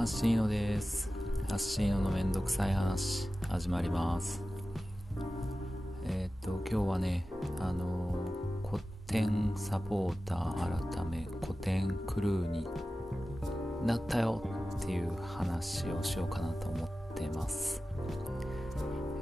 ハッシーノです。ハッシーノのめんどくさい話始まります。えっ、と今日はねあの、古典サポーター改め古典クルーになったよっていう話をしようかなと思ってます。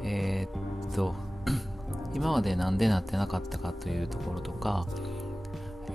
えっと 今までなんでなってなかったかというところとか、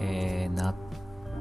えー、なっ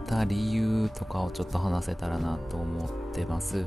た理由とかをちょっと話せたらなと思ってます。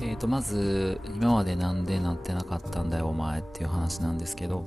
えーと、まず、今までなんでなってなかったんだよお前っていう話なんですけど、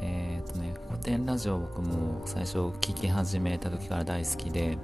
えっ、ー、とね、古典ラジオ僕も最初聞き始めた時から大好きで、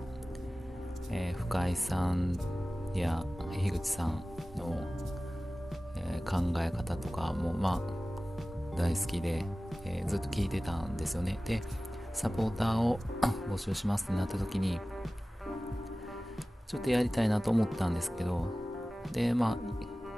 えー、深井さんや樋口さんの、えー、考え方とかもまあ大好きで、えー、ずっと聞いてたんですよねでサポーターを 募集しますってなった時にちょっとやりたいなと思ったんですけどでまあ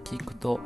聞くと、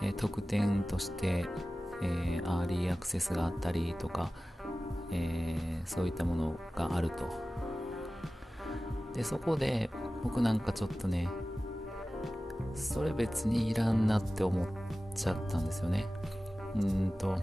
えー、特典として、えー、アーリーアクセスがあったりとか、えー、そういったものがあると。でそこで僕なんかちょっとねそれ別にいらんなって思っちゃったんですよね。うんと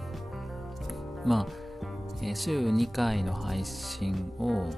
まあ、えー、週2回の配信を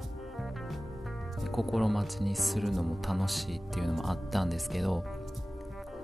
心待ちにするのも楽しいっていうのもあったんですけど、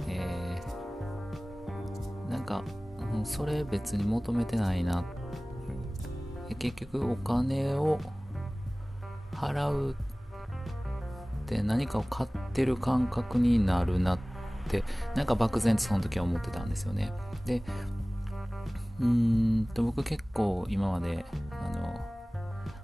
えー、なんかも、う、それ別に求めてないな。結局お金を払うって何かを買ってる感覚になるなってなんか漠然とその時は思ってたんですよね。でうーんと僕結構今まであの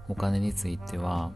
お金については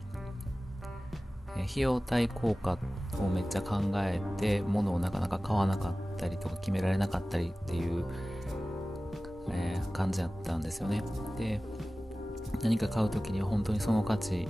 費用対効果をめっちゃ考えて物をなかなか買わなかったりとか決められなかったりっていう、えー、感じだったんですよね。で何か買う時には本当にその価値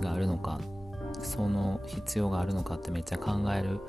があるのかその必要があるのかってめっちゃ考える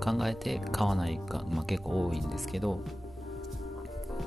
考えて買わないか、まあ、結構多いんですけど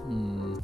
うん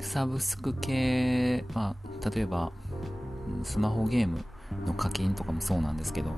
サブスク系、まあ、例えばスマホゲームの課金とかもそうなんですけど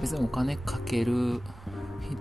別にお金かける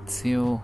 必要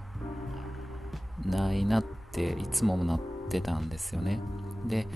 ないなっていつもなってたんですよね。で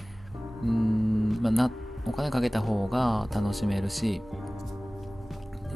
うん、まあ、なお金かけた方が楽しめるし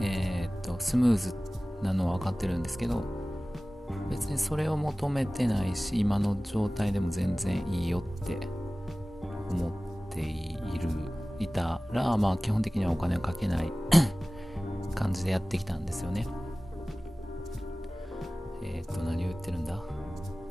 えー、っとスムーズなのは分かってるんですけど別にそれを求めてないし今の状態でも全然いいよって思っているいたらまあ基本的にはお金をかけない 感じでやってきたんですよね。えっ、と何を言ってるんだ？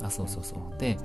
あそうそうそう。で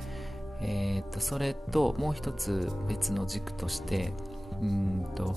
えっ、とそれともう一つ別の軸としてうんと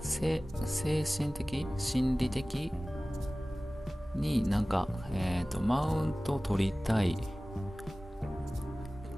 精神的心理的になんか、えーと、マウントを取りたいっ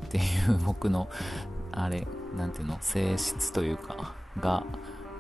ていう僕のあれなんていうの？性質というかが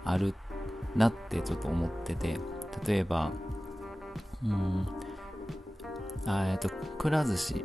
あるなってちょっと思ってて。例えばうんあえっ、とくら寿司、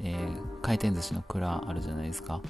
えー、回転寿司の蔵あるじゃないですか。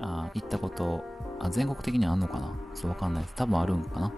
あ行ったことあ全国的にあんのかな？そうわかんないです。多分あるんかな？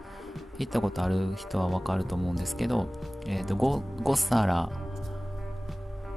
行ったことある人はわかると思うんですけど、えーと、5, 5皿、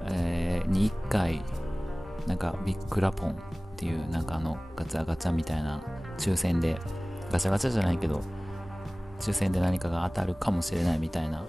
えー、に1回なんかビッグラポン。っていうなんかあのガチャガチャみたいな抽選でガチャガチャじゃないけど抽選で何かが当たるかもしれないみたいな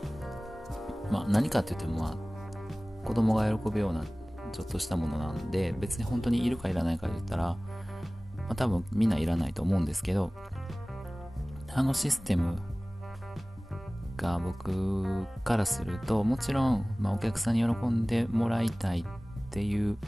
まあ何かって言ってもまあ子供が喜ぶようなちょっとしたものなんで別に本当にいるかいらないかで言ったら、まあ、多分みんないらないと思うんですけどあのシステムが僕からするともちろん、まあ、お客さんに喜んでもらいたいっていう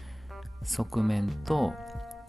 側面と、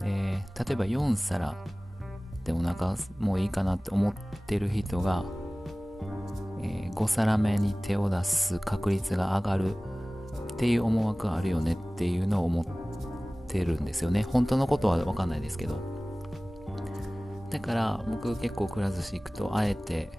えー、例えば4皿でお腹もういいかなって思ってる人が、えー、5皿目に手を出す確率が上がるっていう思惑があるよねっていうのを思ってるんですよね。本当のことは分かんないですけど。だから僕結構くら寿司行くとあえて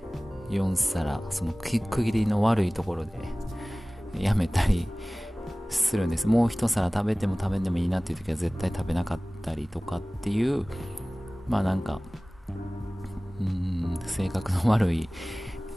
4皿その区切りの悪いところでやめたりするんです。もう一皿食べても食べてもいいなっていう時は絶対食べなかったりとかっていうまあなんかうん性格の悪い、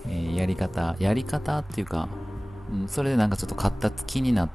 えー、やり方やり方っていうか、うん、それでなんかちょっと勝った気になっ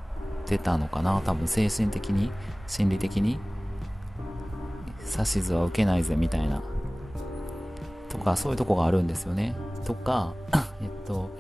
てたのかな。多分精神的に心理的に指図は受けないぜみたいな。とかそういうとこがあるんですよね。とか えっと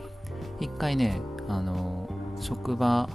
一回ねあの職場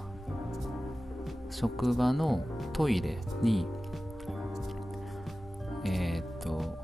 職場のトイレにえー、っと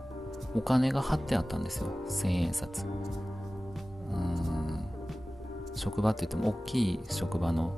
お金が貼ってあったんですよ。千円札。うん。職場って言っても大きい職場の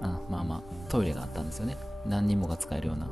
あまあまあトイレがあったんですよね。何人もが使えるような。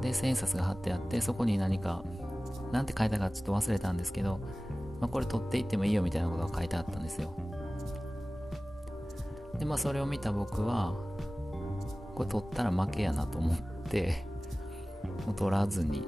で千円札が貼ってあってそこに何か何て書いたかちょっと忘れたんですけど、まあ、これ取っていってもいいよみたいなことが書いてあったんですよ。でまあそれを見た僕はこれ取ったら負けやなと思ってもう取らずに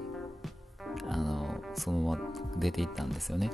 あのそのまま出ていったんですよね。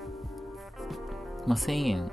まあ1000円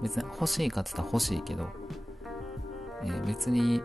別に欲しいかって言ったら欲しいけど、えー、別に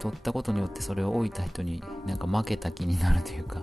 取ったことによってそれを置いた人になんか負けた気になるというか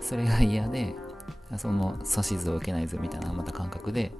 それが嫌でその指図を受けないぞみたいなまた感覚で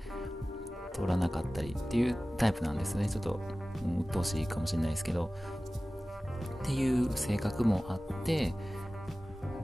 取らなかったりっていうタイプなんですね。ちょっとう鬱陶しいかもしれないですけどっていう性格もあって、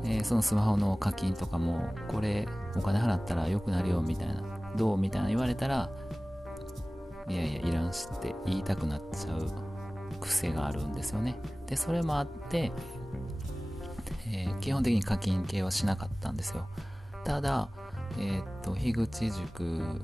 えー、そのスマホの課金とかもこれお金払ったら良くなるよみたいなどうみたいな言われたらいやいやいらんしって言いたくなっちゃう癖があるんですよね。でそれもあって、えー、基本的に課金系はしなかったんですよ。ただえっ、と樋口塾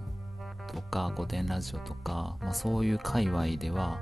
とか御殿ラジオとか、まあ、そういう界隈では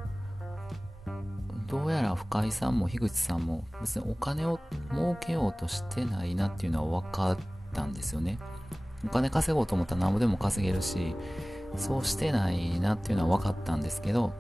どうやら深井さんも樋口さんも別にお金を儲けようとしてないなっていうのは分かったんですよね。お金稼ごうと思ったら何ぼでも稼げるしそうしてないなっていうのは分かったんですけど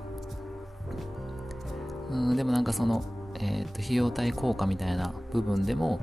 うんでもなんかその、えーと、と費用対効果みたいな部分でも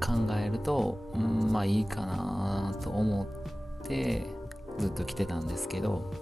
考えると、うん、まあいいかなと思ってずっと来てたんですけど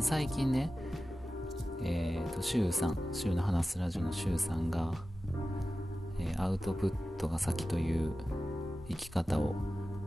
最近ねえ、ー、とシュウさんシュウの話すラジオのシュウさんが、えー、アウトプットが先という生き方を、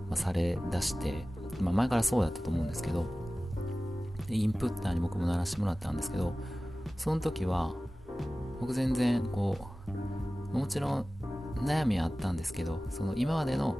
まあ、されだして、まあ、前からそうだったと思うんですけどインプッターに僕も鳴らしてもらったんですけどその時は僕全然こうもちろん悩みはあったんですけどその今までの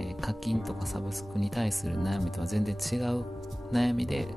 え、課金とかサブスクに対する悩みとは全然違う悩みで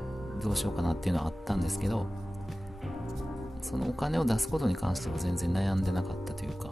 どうしようかなっていうのはあったんですけどそのお金を出すことに関しては全然悩んでなかったというか。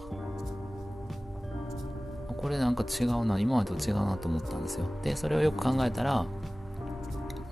これなんか違うな今までと違うなと思ったんですよ。でそれをよく考えたら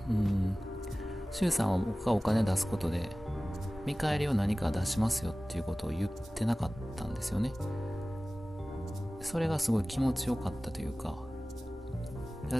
うん周さんは僕がお金を出すことで見返りを何か出しますよっていうことを言ってなかったんですよね。それがすごい気持ちよかったというか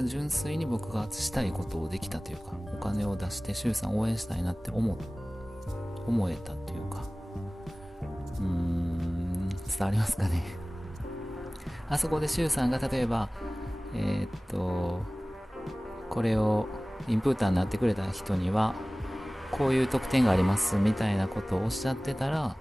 純粋に僕がしたいことをできたというかお金を出して周さんを応援したいなって思思えた伝わりますかね？あそこで周さんが例えばえー、っとこれをインプッターになってくれた人にはこういう特典がありますみたいなことをおっしゃってたら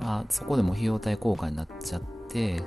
あそこでも費用対効果になっちゃって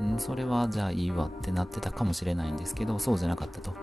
んそれはじゃあいいわってなってたかもしれないんですけどそうじゃなかったと。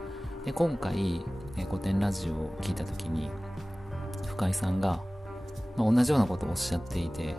で今回、え古典ラジオを聞いた時に深井さんが、まあ、同じようなことをおっしゃっていて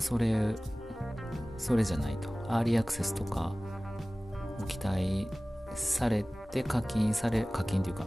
それそれじゃないと。アーリーアクセスとかを期待されて課金され課金というか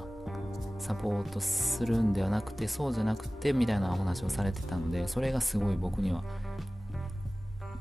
サポートするんではなくてそうじゃなくてみたいなお話をされてたのでそれがすごい僕には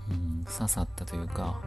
うん刺さったというか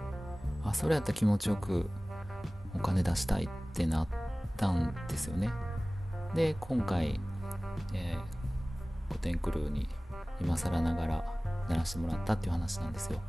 あそれやったら気持ちよくお金出したいってなったんですよね。で今回、えー、古典クルーに今更ながら鳴らしてもらったっていう話なんですよ。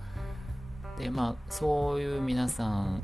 でまあそういう皆さん、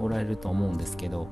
おられると思うんですけど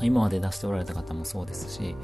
今まで出しておられた方もそうですし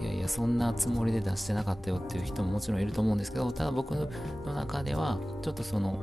いやいやそんなつもりで出してなかったよっていう人ももちろんいると思うんですけどただ僕の中ではちょっとその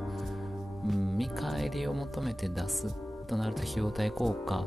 うん、見返りを求めて出すとなると費用対効果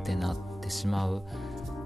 ってなってしまう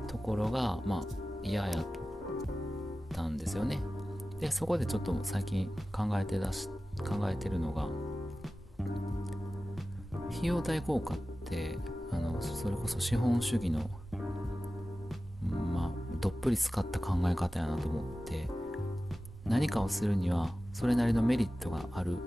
ところがまあ嫌やったんですよね。でそこでちょっと最近考えて出し考えてるのが費用対効果ってあのそれこそ資本主義の、まあ、どっぷり使った考え方やなと思って何かをするにはそれなりのメリットがある。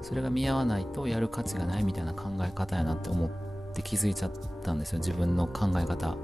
それが見合わないとやる価値がないみたいな考え方やなって思って気づいちゃったんですよ自分の考え方。も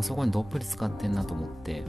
うそこにどっぷり使ってんなと思って。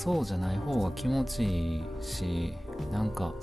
そうじゃない方が気持ちいいしなんか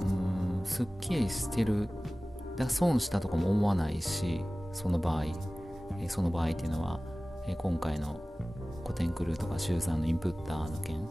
うんすっきりしてるだ損したとかも思わないしその場合、えその場合っていうのは、え今回の古典クルーとか周さんのインプッターの件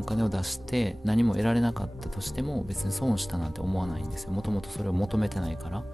お金を出して何も得られなかったとしても別に損したなんて思わないんですよ。もともとそれを求めてないから。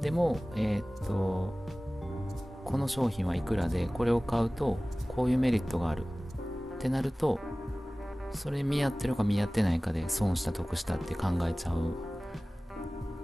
でもえー、っとこの商品はいくらでこれを買うとこういうメリットがある。ってなるとそれ見合ってるか見合ってないかで損した得したって考えちゃうん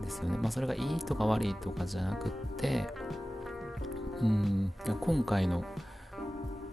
ですよね。まあそれがいいとか悪いとかじゃなくってうん今回の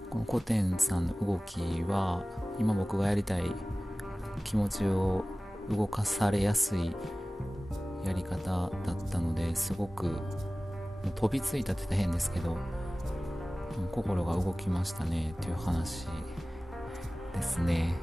この古典さんの動きは今僕がやりたい気持ちを動かされやすいやり方だったのですごく飛びついたって言ったら変ですけど心が動きましたねっていう話ですね。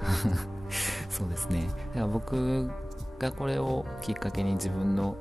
そうですね。だから僕がこれをきっかけに自分の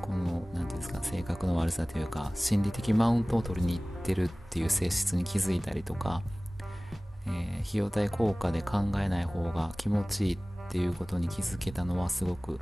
この何て言うんですか性格の悪さというか心理的マウントを取りに行ってるっていう性質に気づいたりとか、えー、費用対効果で考えない方が気持ちいいっていうことに気づけたのはすごく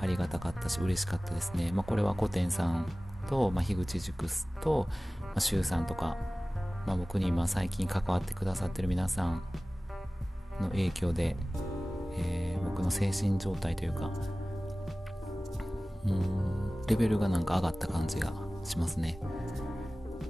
ありがたかったし嬉しかったですね、まあ、これは古典さんと、まあ、樋口塾と、まあ、周さんとか、まあ、僕に今最近関わってくださってる皆さんの影響で、えー、僕の精神状態というかうんレベルがなんか上がった感じがしますね。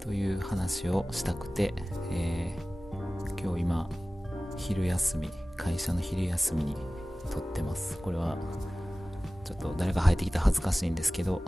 という話をしたくて、えー、今日今昼休み会社の昼休みに撮ってます。これはちょっと誰か入ってきたら恥ずかしいんですけど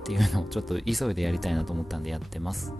っていうのをちょっと急いでやりたいなと思ったんでやってます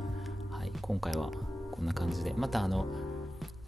はい今回はこんな感じでまたあの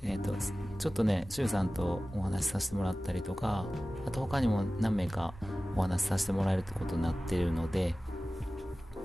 えーと、ちょっとね、周さんとお話しさせてもらったりとか、あと他にも何名かお話しさせてもらえるってことになってるので、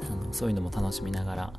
あのそういうのも楽しみながら、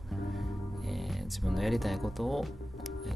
えー、自分のやりたいことを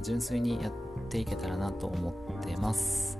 純粋にやっていけたらなと思ってます。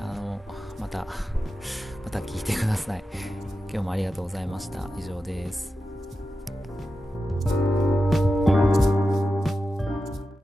はい、あのまた、また聞いてください。今日もありがとうございました。以上です。